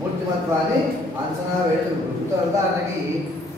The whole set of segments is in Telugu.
మూర్తిమత్వాన్ని అంచనా వేయడం ఉదాహరణకి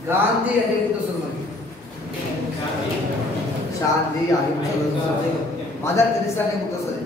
గాంధీ అంటే గుర్తొస్తుంది మనకి. శాంతి అహింస మదర్ తెరిసా అని గుర్తొస్తుంది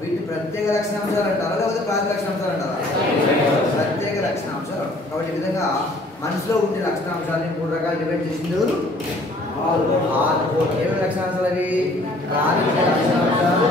వీటి ప్రత్యేక లక్షణాంశాలు అంటారా? లేకపోతే ప్రాంత లక్షణాంశాలు అంటారా? ప్రత్యేక లక్షణాంశాలు కాబట్టి ఈ విధంగా మనసులో ఉండే లక్షణాంశాలని మూడు రకాలు డివైడ్ చేసింది ఏమి లక్షణాంశాలు అవి? ప్రాథమిక లక్షణాంశాలు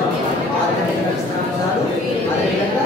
ఆర్థిక లక్షణాంశాలు అదేవిధంగా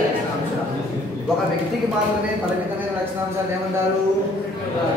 లక్షణాంశాలు ఒక వ్యక్తికి మాత్రమే పరిమితమైన లక్షణాంశాలు ఏమంటారు?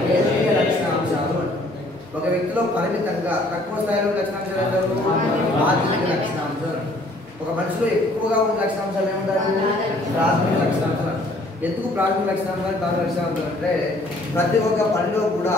కేంద్రీయ లక్షణాంశాలు ఒక వ్యక్తిలో పరిమితంగా తక్కువ స్థాయిలో లక్షణాంశాలు అంటారు ఆధునిక లక్షణాంశాలు ఒక మనిషిలో ఎక్కువగా ఉన్న లక్షణాంశాలు ఏమంటారు? ప్రాథమిక లక్షణాంశాలు ఎందుకు ప్రాథమిక లక్షణాంశాలు ప్రాథమిక లక్షణాంశాలు అంటే ప్రతి ఒక్క పనిలో కూడా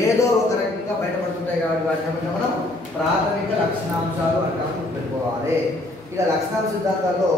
ఏదో ఒక రకంగా బయటపడుతుంటాయి కాబట్టి వాటిని ఏమంటే మనం? ప్రాథమిక లక్షణాంశాలు అంటాము. పెట్టుకోవాలి. ఇక లక్షణాల సిద్ధాంతాల్లో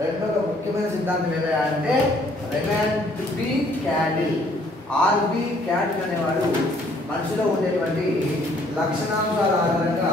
రెండో ఒక ముఖ్యమైన సిద్ధాంతం ఏమంటే రెమాండ్ బి క్యాడిల్ ఆర్బి క్యాటిల్ అనేవాడు మనిషిలో ఉండేటువంటి లక్షణాంశాల ఆధారంగా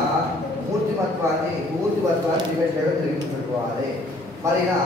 మూర్తిమత్వాన్ని మూర్తిమత్వాన్ని డివైడ్ చేయడం పెట్టుకోవాలి మరి ఇలా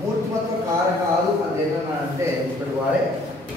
మూర్తిమత్వ కారకాలు అది ఏంటంటే పెట్టుకోవాలి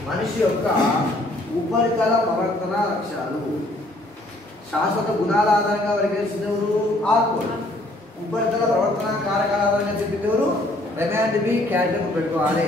మనిషి యొక్క ఉపరితల ప్రవర్తన లక్ష్యాలు శాశ్వత గుణాల ఆధారంగా వర్గీకరించిన ఎవరు ఉపరితల ప్రవర్తన కారకాల ఆధారంగా చెప్పింది ఎవరు రెమాండ్ బి క్యాడిల్ పెట్టుకోవాలి.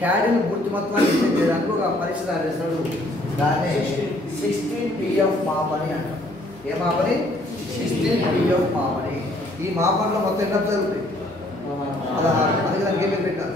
క్యాడిల్ మూర్తిమత్వాన్ని డిసైడ్ చేయడానికి ఒక పరీక్ష తయారు చేస్తాడు. దాన్ని సిక్స్టీన్ పిఎఫ్ మాపని అంటాం. ఏ మాపని సిక్స్టీన్ పిఎఫ్ మాపని ఈ మాపనలో మొత్తం అంశాలు ఉంటాయి? పదహారు. అందుకే దానికి ఏమేమి పెట్టారు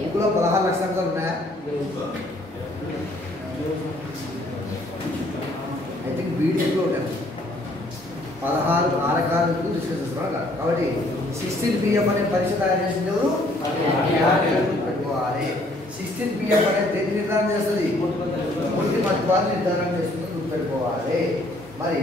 బుక్లో పదహారు లక్షణాంశాలు ఉన్నాయా? ఐ థింక్ వీడియోలో ఉంటాయి పదహారు కారకాలకు డిస్కస్ చేస్తున్నాం కదా. కాబట్టి సిక్స్టీన్ పిఎఫ్ అనే పరీక్ష తయారు చేసింది ఎవరు పెట్టుకోవాలి. సిక్స్టీన్ పిఎఫ్ అనేది దేన్ని నిర్ధారణ చేస్తుంది? మూర్తి మత్వాన్ని నిర్ధారణ చేస్తుంది గుర్తుపెట్టుకోవాలి మరి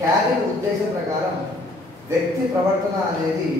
క్యాడిల్ ఉద్దేశం ప్రకారం వ్యక్తి ప్రవర్తన అనేది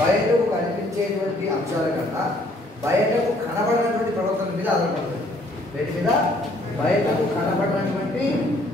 బయటకు కనిపించేటువంటి అంశాల కన్నా బయటకు కనబడినటువంటి ప్రవర్తన మీద ఆధారపడుతుంది. వీటి మీద? బయటకు కనబడినటువంటి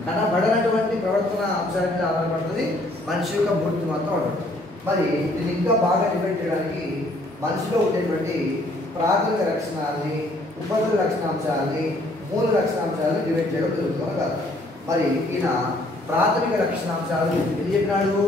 కనబడనటువంటి ప్రవర్తన అంశాల మీద ఆధారపడుతుంది. మనిషి యొక్క మూర్తి మాత్రం ఉంటుంది మరి దీన్ని ఇంకా బాగా డిపెండ్ చేయడానికి మనిషిలో ఉండేటువంటి ప్రాథమిక లక్షణాలని ఉపద్రవ లక్షణాంశాలని మూల లక్షణాంశాలని డిపెండ్ చేయడం జరుగుతుంది కాదు మరి ఈయన ప్రాథమిక లక్షణాంశాలను ఎన్ని చెప్పినాడు?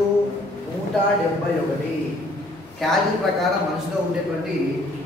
నూట డెబ్బై ఒకటి. క్యాజువల్ ప్రకారం మనిషిలో ఉండేటువంటి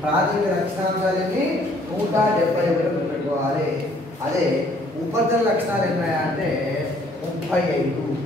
ప్రాథమిక లక్షణాంశాలని నూట డెబ్బై ఒకటి పెట్టుకోవాలి. అదే ఉపద్రవ లక్షణాలు ఎన్నాయంటే ముప్పై ఐదు.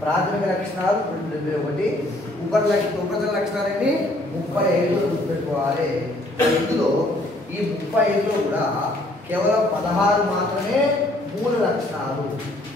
ప్రాథమిక లక్షణాలు నూట డెబ్బై ఒకటి. ఉపద్ర ఉపద్రవ లక్షణాలన్నీ ముప్పై ఐదు గుర్తుపెట్టుకోవాలి. ఇందులో ఈ ముప్పై ఐదులో కూడా కేవలం పదహారు మాత్రమే మూల లక్షణాలు.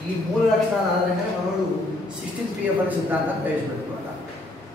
ఈ మూల లక్షణాల ఆధారంగానే మనోడు సిక్స్టీన్ పిఎఫ్ సిద్ధాంతం ప్రవేశపెట్టుకోవాలి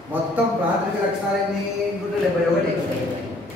మొత్తం ప్రాథమిక లక్షణాలన్నీ నూట డెబ్బై ఒకటి.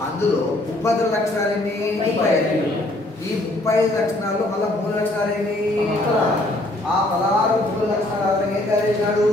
అందులో ఉపద్రవ లక్షణాలన్నీ ముప్పై ఐదు. ఈ ముప్పై ఐదు లక్షణాల్లో మళ్ళీ మూల లక్షణాలేమి పదహారు. ఆ పదహారు మూల లక్షణాల ఆధారంగా ఏం తయారు చేసినాడు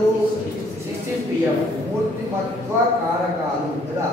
సిక్స్టీన్ పిఎఫ్ మూర్తిమత్వ కారకాలు లేదా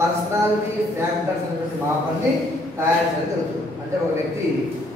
పర్సనాలిటీ ఫ్యాక్టర్స్ అనేటువంటి మాపాన్ని తయారు చేయడం జరుగుతుంది. అంటే ఒక వ్యక్తి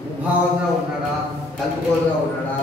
ముభావంగా ఉన్నాడా కలుపుకోలుగా ఉన్నాడా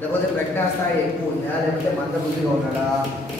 లేకపోతే ప్రజ్ఞా స్థాయి ఎక్కువ ఉందా లేకపోతే మందబుద్ధిగా ఉన్నాడా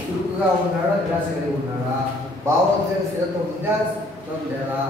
చురుకుగా ఉన్నాడా నిరాశ కలిగి ఉన్నాడా భావోద్వేగ స్థిరత్వం ఉందా లేదా?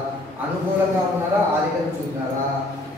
అనుకూలంగా ఉన్నారా? ఆధిక్యం చూన్నారా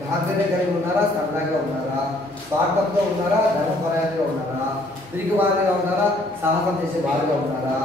గాంభీర్యం కలిగి ఉన్నారా? సరదాగా ఉన్నారా? స్వార్థంతో ఉన్నారా? ధర్మపరాయంగా ఉన్నారా? తిరిగి వారిగా ఉన్నారా? సాహసం చేసే వారిగా ఉన్నారా?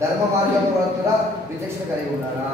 ధర్మ మార్గం కూడా విచక్షణ కలిగి ఉన్నారా?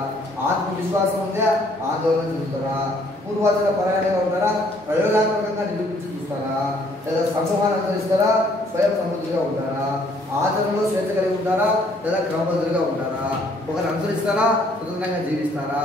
ఆత్మవిశ్వాసం ఉందా? ఆందోళన చూస్తారా పూర్వాచల పరాయణంగా ఉన్నారా? ప్రయోగాత్మకంగా నిరూపించి చూస్తారా? లేదా సంసమానం అనుసరిస్తారా? స్వయం సమృద్ధిగా ఉంటారా? ఆచరణలో స్వేచ్ఛ కలిగి ఉంటారా? లేదా క్రమబద్ధులుగా ఉంటారా? ఒకరు అనుసరిస్తారా? స్వతంత్రంగా జీవిస్తారా?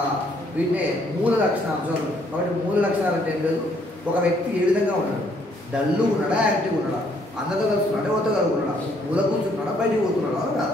వీటినే మూల లక్షణాంశాలు కాబట్టి మూల లక్షణాలు అంటే ఏం లేదు? ఒక వ్యక్తి ఏ విధంగా ఉన్నాడు? డల్లు ఉన్నాడా? యాక్టివ్ ఉన్నాడా? అందరితో కలుస్తున్నాడా ఎవరితో కలుగుతున్నాడా మూల కూర్చున్నాడా బయటికి పోతున్నాడా? అవునా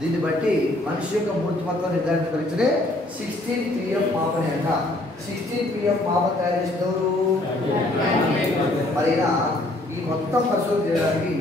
దీన్ని బట్టి మనిషి యొక్క మూర్తిమత్వం నిర్ధారించగలిగితే సిక్స్టీన్ పిఎఫ్ మాపని అంట సిక్స్టీన్ పిఎఫ్ మాపం తయారు చేసిన మరి ఈ మొత్తం పరిశోధన చేయడానికి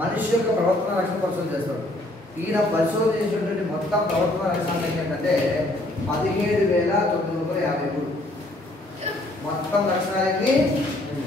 మనిషి యొక్క ప్రవర్తన రక్షణ పరిశోధన చేస్తాడు. ఈయన పరిశోధన చేసినటువంటి మొత్తం ప్రభుత్వ లక్షణాలు ఏంటంటే పదిహేడు వేల తొమ్మిది వందల యాభై మూడు. మొత్తం లక్షణాలకి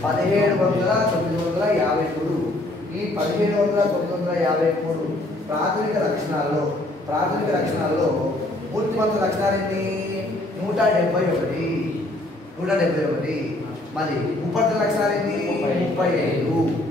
పదిహేడు వందల తొమ్మిది వందల యాభై మూడు. ఈ పదిహేడు వందల తొమ్మిది వందల యాభై మూడు ప్రాథమిక లక్షణాల్లో ప్రాథమిక లక్షణాల్లో మూర్తిమంత లక్షణాలు ఏంటి? డెబ్బై ఒకటి. నూట డెబ్బై ఒకటి. మరి ముప్పై లక్షణాలు ఏంటి? ముప్పై ఐదు.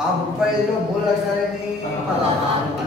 ఆ ముప్పై ఐదులో మూడు లక్షలు ఏంటి పదహారు.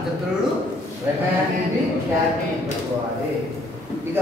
క్యాల్కులేట్ పెట్టుకోవాలి. ఇక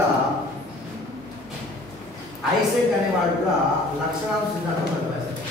ఐసెక్ అనేవాడు కూడా లక్షణాంశ సిద్ధాంతం ప్రతిపాదిస్తాడు.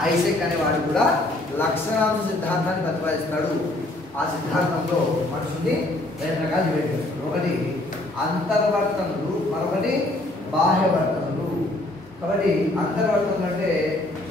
ఐసెక్ అనేవాడు కూడా లక్షణాంశ సిద్ధాంతాన్ని ప్రతిపాదిస్తాడు. ఆ సిద్ధాంతంలో మనుషుల్ని రెండు రకాలు డివైడ్ చేస్తాడు. ఒకటి అంతర్వర్తనలు మరొకటి బాహ్యవర్తనలు. కాబట్టి అంతర్వర్తనలు అంటే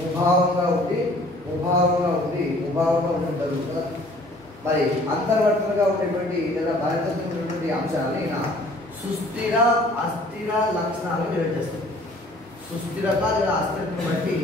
ఉభావంగా ఉండి ఉభావంగా ఉంది ఉభావంగా ఉండడం జరుగుతుంది మరి అంతర్వర్తనగా ఉండేటువంటి లేదా భారతదేశం ఉన్నటువంటి అంశాలని ఈయన సుస్థిర అస్థిర లక్షణాలను డివైడ్ సుస్థిరత లేదా అస్థిరతను బట్టి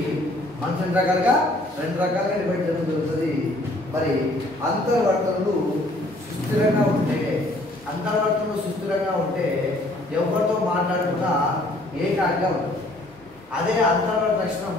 మన రెండు రకాలుగా రెండు రకాలుగా నిర్వహించడం జరుగుతుంది. మరి అంతర్వర్తనలు సుస్థిరంగా ఉంటే అంతర్వర్తనలు సుస్థిరంగా ఉంటే ఎవరితో మాట్లాడకుండా ఏకాగ్గా ఉంటుంది అదే అంతర్వర్త లక్షణం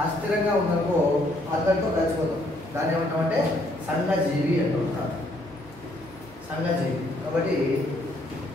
అస్థిరంగా ఉందనుకో అందరితో కలిసిపోతాం. దాన్ని ఏమంటామంటే సంఘజీవి అంటుంటారు సంఘజీవి. కాబట్టి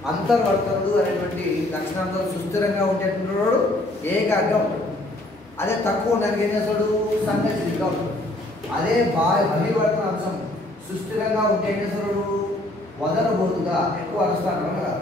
అంతర్వర్తనుడు అనేటువంటి లక్షణాలతో సుస్థిరంగా ఉండేటువంటి ఏకాగ్గా ఉంటాడు. అదే తక్కువ ఉండడానికి ఏం చేస్తాడు? సంఘజీవిగా ఉంటాడు. అదే బాహ్య బలివర్తన అంశం. సుస్థిరంగా ఉంటే ఏం చేస్తాడు? వదలబోతుగా ఎక్కువ అరుస్తాడు. కదా?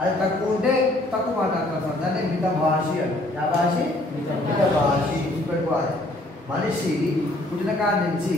అది తక్కువ ఉంటే తక్కువ మాట్లాడుతారు దాన్ని మిత భాషి అంటారు ఆ భాషి? మిత భాషి. పెట్టుకోవాలి మనిషి పుట్టిన కాడి నుంచి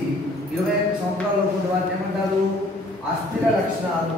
ఇరవై ఐదు సంవత్సరాల లోపు వారిని ఏమంటారు? అస్థిర లక్షణాలు.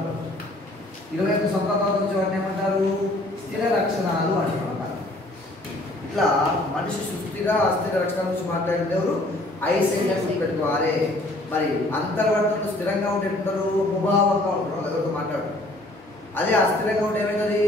ఇరవై ఐదు సంవత్సరాల నుంచి వాటిని ఏమంటారు? స్థిర లక్షణాలు అంటారు. ఇట్లా మనిషి సుస్థిర అస్థిర లక్షణాల నుంచి మాట్లాడిన ఎవరు? ఐసైన్స్ పెట్టుకోవాలి. మరి అంతర్వర్తనలు స్థిరంగా ఉండేటుంటారు ముభావంగా ఉంటారు ఎవరితో మాట్లాడు అదే అస్థిరంగా ఉంటే ఏమైతుంది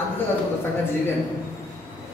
అంతతో కలుగుతుంది సంఘ జీవి అదే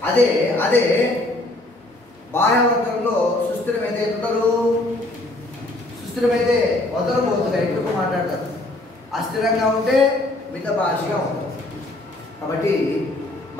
అదే అదే బాహ్యవర్తనలో సుస్థిరమైతే ఉంటారు సుస్థిరమైతే వదలబోతుంది ఎక్కడికో మాట్లాడతారు? అస్థిరంగా ఉంటే మిత భాషగా ఉంటుంది. కాబట్టి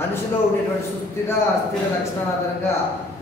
మనిషిలో ఉండేటువంటి సుస్థిర అస్థిర లక్షణాల ఆధారంగా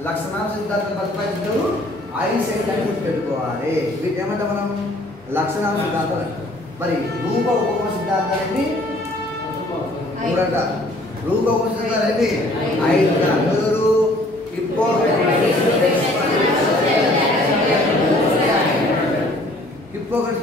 లక్షణాల సిద్ధాంతం ప్రతిపాదించారు ఐదు సెకండ్ గుర్తుపెట్టుకోవాలి. వీటి ఏమంటాం మనం? లక్షణాల సిద్ధాంతం మరి రూప ఉపమ సిద్ధాంతాలన్నీ మూడు రకాలు రూప ఐదు రకాలు ఎవరు? హిప్పో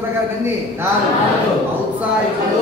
ప్రకారం ఎన్ని? నాలుగు. ఔత్సాహికులు.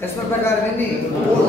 కృష్ణ ప్రకారం ఎన్ని? మూడు.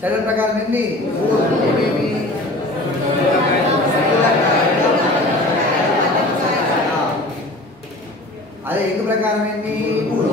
శరీర ప్రకారం ఎన్ని? మూడు ఏమేమి అదే ఇందు ప్రకారం ఎన్ని మూడు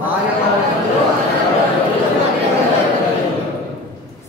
మాయవాదములు,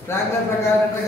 స్ట్రాంగర్ ప్రకారం ఎట్లా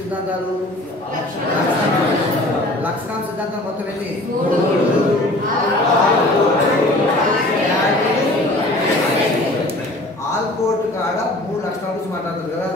సిద్ధాంతాలు? లక్షణ సిద్ధాంతం మొత్తం ఎన్ని? ఆల్కోట్ కాడ మూడు లక్షణాల గురించి మాట్లాడుతుంది కదా.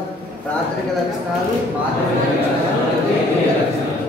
ప్రాథమిక లక్షణాలు మాధ్యమిక లక్షణాలు ద్వితీయ లక్షణాలు.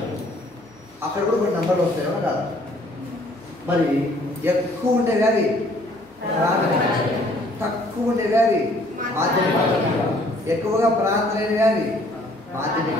అక్కడ కూడా కొన్ని నంబర్లు వస్తాయి అవునా కాదా మరి ఎక్కువ ఉండే కానీ తక్కువ ఉండే కానీ మాధ్యమిక ఎక్కువగా ప్రార్థన లేని మాధ్యమిక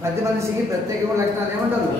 ప్రతి మనిషికి ప్రత్యేకమైన లక్షణాలు ఏముండదు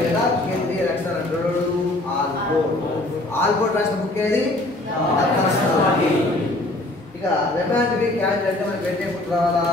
లేదా కేంద్రీయ లక్షణాలు అంటారు ఆల్కోట్ రాసిన బుక్ ఏది? ఇక రెమాంటిక్ క్యాలెండర్ అంటే మనకి వెంటనే గుర్తు రావాలా?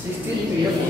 సిక్స్టీన్ పిఎఫ్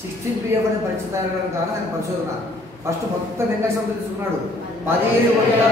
సిక్స్టీన్ పిఎఫ్ అనే పరిచితానికి కారణం ఆయన పరిశోధన. ఫస్ట్ మొత్తం ఎన్ని లక్షలు తీసుకున్నాడు. పదిహేడు వందల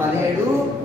పదిహేడు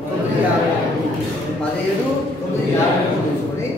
తొమ్మిది యాభై మూడు. పదిహేడు తొమ్మిది యాభై మూడు తీసుకొని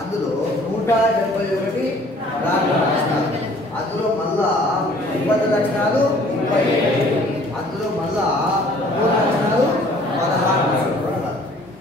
అందులో నూట డెబ్బై ఒకటి లక్షణాలు అందులో మళ్ళా ముప్పై లక్షణాలు ముప్పై అందులో మళ్ళా మూడు లక్షణాలు పదహారు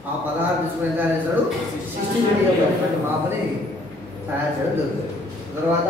ఆ పదహారు తీసుకుని తయారు చేశాడు? సిక్స్టీన్ మాపని తయారు చేయడం జరుగుతుంది. తర్వాత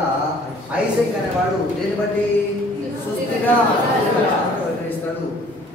ఐసెక్ అనేవాడు దేని బట్టి? సుస్థిర నిర్వహిస్తాడు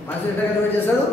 మనిషి ఎంత నిర్వహణ చేస్తాడు.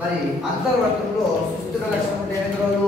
మరి అంతర్వర్తంలో సుస్థిర లక్షణం ఉంటే ఏం రోజు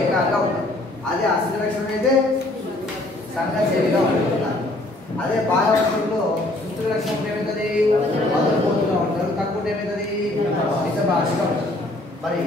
ఏకాగా అదే అస్థిర లక్షణం అయితే సంఘ చేతిగా ఉంటుంది అదే బాలవర్గంలో సుస్థిర లక్షణం ఏమవుతుంది వదలిపోతూనే ఉంటారు తక్కువ ఏమవుతుంది ఇంత భాషగా ఉంటుంది. మరి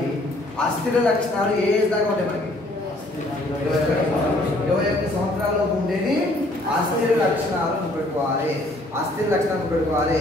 అస్థిర లక్షణాలు ఏ దాకా ఉంటాయి మనకి? ఇరవై ఒకటి ఇరవై ఒకటి సంవత్సరాలు ఉండేది అస్థిర లక్షణాలు పెట్టుకోవాలి అస్థిర లక్షణాలు పెట్టుకోవాలి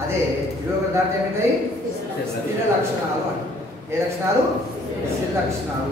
అదే ఇరవై ఒకటి దాటి ఏమవుతాయి స్థిర లక్షణాలు. అంట ఏ లక్షణాలు? స్థిర లక్షణాలు.